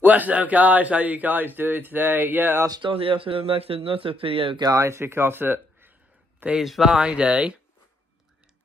What's up guys, how you guys doing today? Yeah, I started off to make another video guys because uh, today's Friday.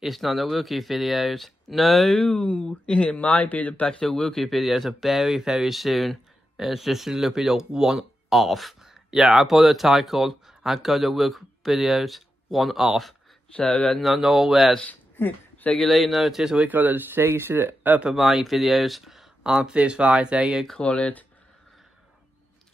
It's not the rookie videos. No, it might be the back to rookie videos very very soon. It's just a little bit of one off. Yeah, I put a title. I got the rookie videos one off. So uh, not always. so you may notice we got a season up of my videos on this Friday. You call it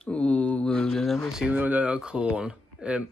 Ooh, let me see what they're called. Um,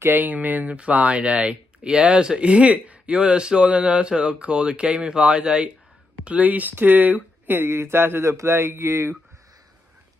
Gaming Friday. Yes, you're sort of nurse that'll call it Gaming Friday. Please do. That's to play you.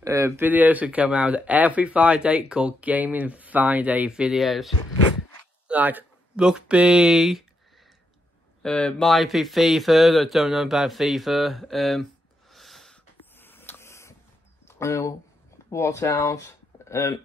Uh, videos that come out every Friday called Gaming Friday videos. Like rugby, uh, might be FIFA, I don't know about FIFA. Um, well, what else? Um,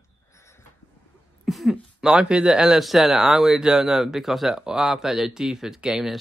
might be the LSL. I really don't know because I, I played a defense game in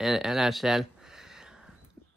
LSL.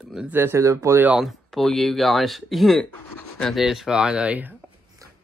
This is a bully on for you guys. and this Friday.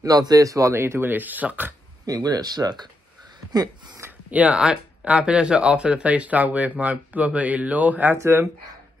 Not this one either when it suck. When it suck. yeah, I I finished after the FaceTime with my brother-in-law Adam.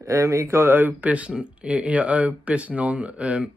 Um, he got a business, he, he a on um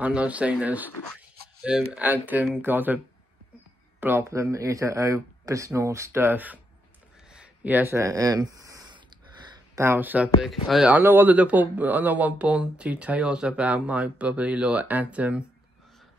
I'm not saying this. Um, Adam got a problem with a stuff. Yes, uh, um, about subject. I, I know what the I know what more details about my brother-in-law Adam,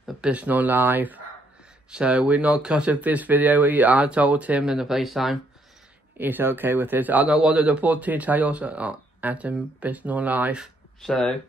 the personal life. So we're not cutting this video. I told him in the FaceTime he's okay with this. I don't know what the full details of Adam personal life. So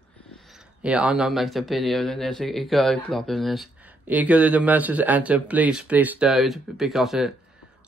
yeah, I'm not make the video in this. You go problem this. You go to the message enter please please don't because uh, it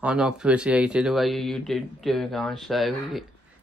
I not appreciated the way you do do guys. So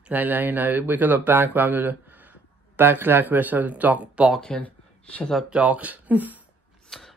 like you know we got a background of the background with the dog barking. Shut up dogs.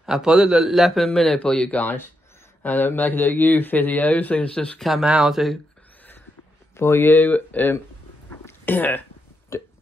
I put it 11 minute for you guys. And I'm making a new video so it's just come out for you. Um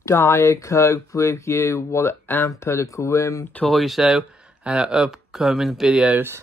Diet Coke with you, what Amper the Grim Toy Show, and upcoming videos.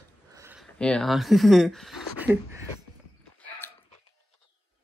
Yeah.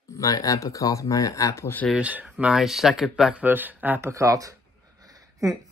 my apricot, my apple juice, my second breakfast apricot.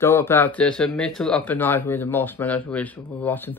Don't about this, a middle up a night with the marshmallows with rotten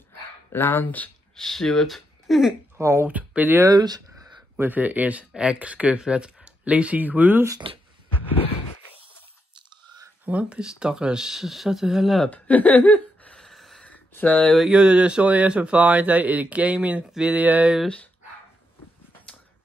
land suet old videos with it is exquisite lazy roost. Well, this doctor shut the hell up. so, you're just audience for Friday in gaming videos.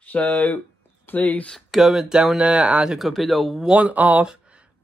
So, please go down there as a computer one off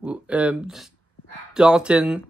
um, starting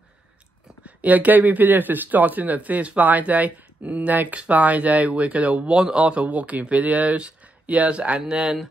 yeah gaming videos is starting this Friday. Next Friday we're gonna one off of walking videos. Yes, and then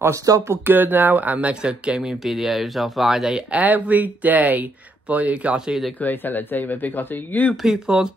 I'll stop for good now and make the gaming videos on Friday every day for you guys see the great entertainment because you people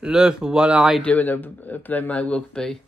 love what I do and uh, play my rugby.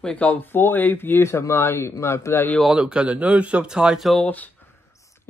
We got 40 views of my, my play. You all got no subtitles.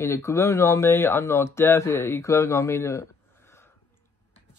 The grown on me, I'm not deaf. You grown on me.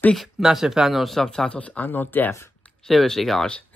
Big, massive fan of subtitles. I'm not deaf. Seriously, guys.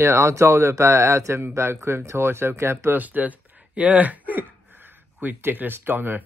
Yeah, I told about Adam about Grim Toy Show get busted. Yeah. ridiculous Donna.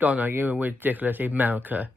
Donna, you're ridiculous America.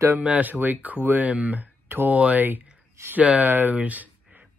Don't mess with Grim toy shows.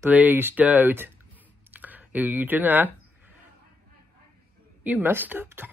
Please don't. You, you do that. You messed up, Donna.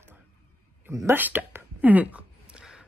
You messed up.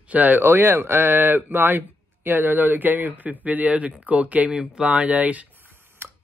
so, oh yeah, uh, my, yeah, no, no, the gaming videos are called Gaming Fridays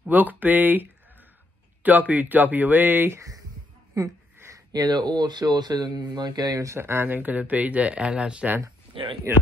rugby, WWE, you know, all sorts of my games, and I'm going to be the LSN. Yeah, know,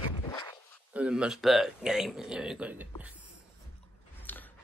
the most better game.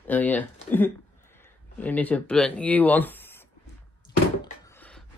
Oh, yeah. we need to blend you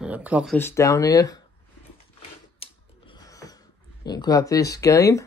one. I'll clock this down here. And grab this game.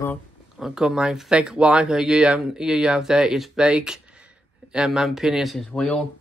I'll I've got my fake wife you have, you have there is fake and my penis is real.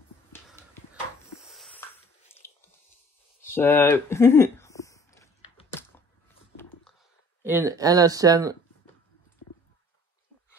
So, in LSN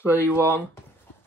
31,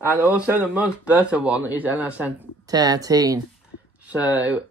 and also the most better one is LSN 13. So,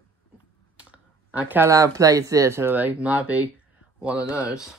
I cannot play this already, might be one of those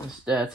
instead.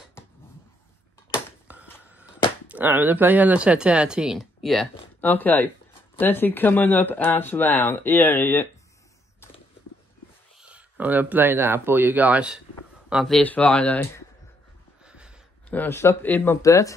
I'm gonna play LSN 13, yeah, okay. This is coming up as round, yeah, yeah. I'm gonna play that for you guys on this Friday. Stop in my bed.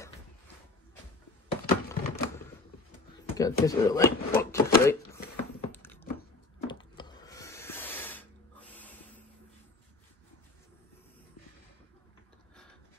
Get this the. One, two, three.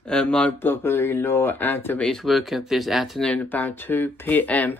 Uh, my brother-in-law Adam is working this afternoon about 2 p.m.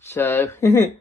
So, you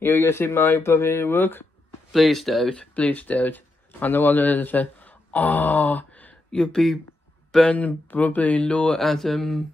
gonna see my brother-in-law work? Please don't, please don't. And the one that said, "Ah, oh, you'll be Ben brother-in-law Adam."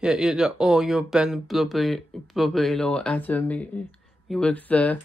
Yeah, yeah. Oh, you're Ben brother brother-in-law Adam. You, you work there.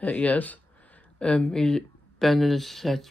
Uh, yes. Um, he, Ben said.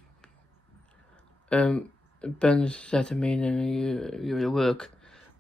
Um, To me, "You, you work."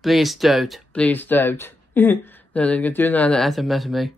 Please don't. Please don't. no, they're doing that mess me.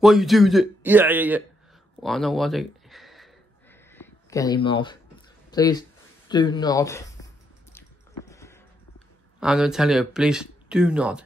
What you doing? Yeah, yeah, yeah. Well, I know what they get him off. Please do not. I'm gonna tell you, please do not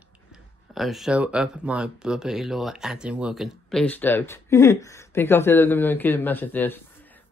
uh, show up my brother-in-law Adam working. Please don't. because they're gonna keep messages.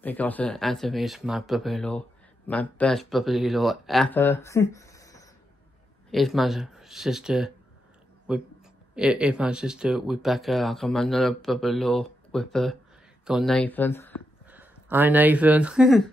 Because the Adam is my brother-in-law. My best brother-in-law ever. Is my sister with if my sister Rebecca, I got my another brother-in-law with her called Nathan. Hi Nathan. and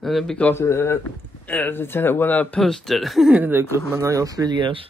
then because that, uh, the tenant when I posted the good my nails videos.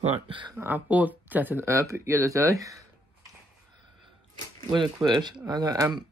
Right, I bought that up the other day. With a quiz, and I am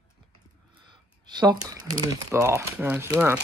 this bar as well.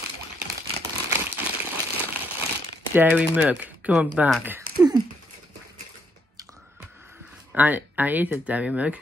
Dairy milk, coming back. I I eat a dairy milk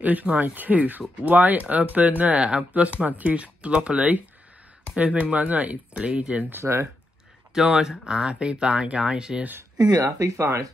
It's my tooth right up in there. I've brushed my teeth properly. Everything my neck is bleeding, so don't I'll be fine guys, yes. I'll be fine.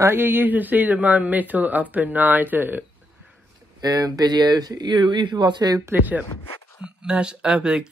You used to see the my middle up in night uh, um, videos. You if you want to please uh, mess up the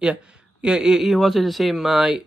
yeah. Yeah, you, you wanted to see my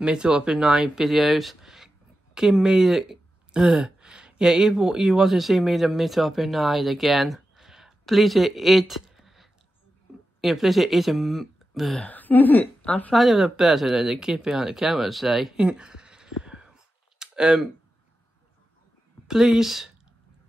middle up in night videos. Give me the uh, yeah, if you want to see me the middle up in night again, please it. Yeah, please it. Uh, I'm trying to the best than the kid behind the camera say. um, please,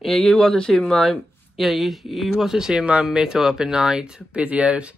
yeah, you want to see my yeah, you you want to see my middle up in night videos?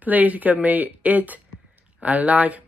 Please give me it a like,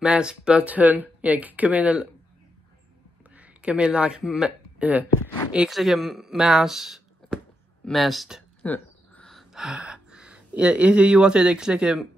mass button. Yeah, give me the give me like uh, ik zeg mass mest. yeah, if you wanted to click him,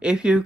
if you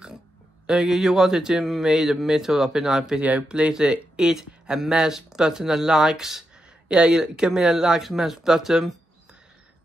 uh, you wanted to make the middle of an video, please uh, hit a mass button and likes. Yeah, you, give me a likes mass button.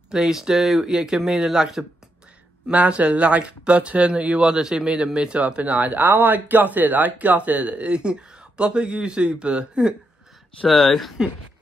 Please do. Yeah, give me the like the mass a like button. You want to see me the middle of the night. Oh, I got it. I got it. proper YouTuber. so,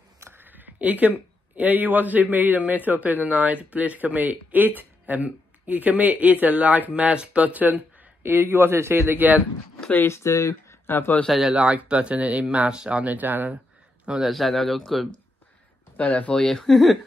you can, yeah, you want to see me the middle up in the night, please can me hit, um, you can me hit a like mass button. You, you want to see it again, please do. I'll probably say the like button in mass on the channel. Oh, that's that look good, better for you.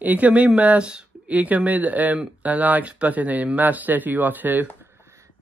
you can me mass, you can me um, a like button in mass if you want to.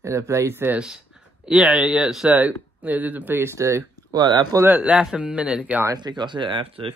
In the place this. Yeah, yeah, so, yeah, please do. Well, I put it less a minute, guys, because I have to.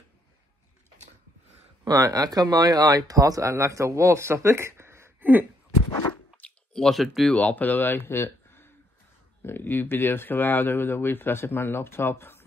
Right, I got my iPod and left the wall topic. What's a do up by the way? You videos come out over the of my laptop.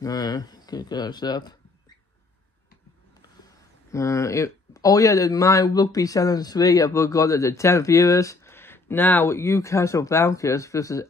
no, good goes up. Uh, it, oh yeah, my rugby challenge three, I forgot the 10 viewers. Now, Newcastle Falcons versus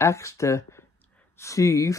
extra soothe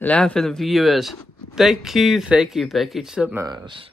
laughing viewers. Thank you, thank you, thank you so much.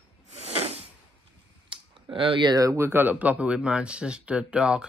Oh yeah, we've got a blopper with my sister dog,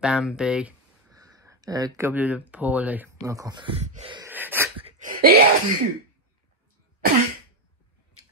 Bambi. Uh, W poorly. Oh god.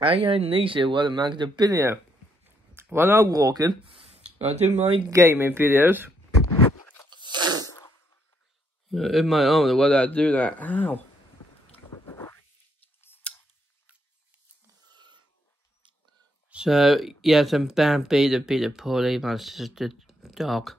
I need to what I'm the video. While I'm walking, I do my gaming videos. In my own, why I do that? Ow. So, yes, I'm Bambi the Peter Polly, my sister dog.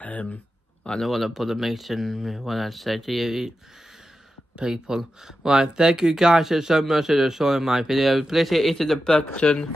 Um, I don't want to put a meeting when I say to you people. Right, thank you guys so much for showing my video. Please hit the button.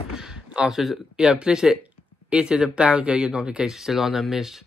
Also, yeah, please hit, the bell, get your notifications still on and miss.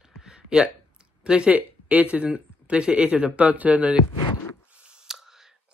Yeah, please hit, the, please hit the button.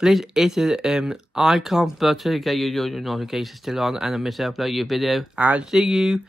Please hit the um, icon button to get your, your notifications still on and I miss upload your video. I'll see you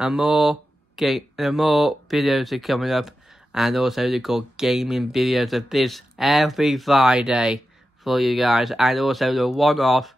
and more game and more videos are coming up and also the called gaming videos of this every Friday for you guys and also the one off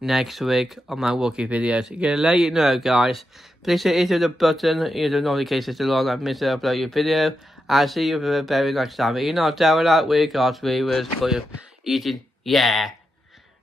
next week on my Wookie videos. I'm gonna let you know guys. Please hit the button, hit the notifications still on and miss upload your video. I'll see you very next time. You're not down that week, God's viewers for your eating yeah.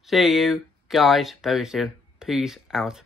See you guys very soon. Peace out.